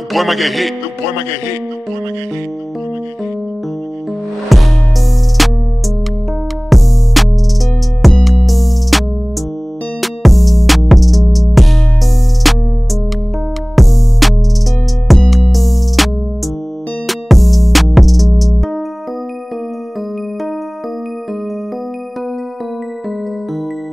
Little boy might get hit. Little boy might get hit. Little boy might get hit.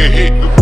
nigga hit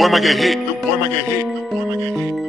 boy might get hit. The boy might get hit. The boy might get hit.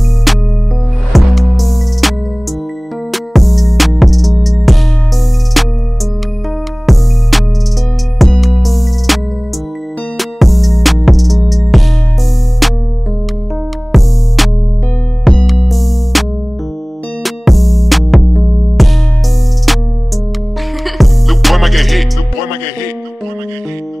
get hit.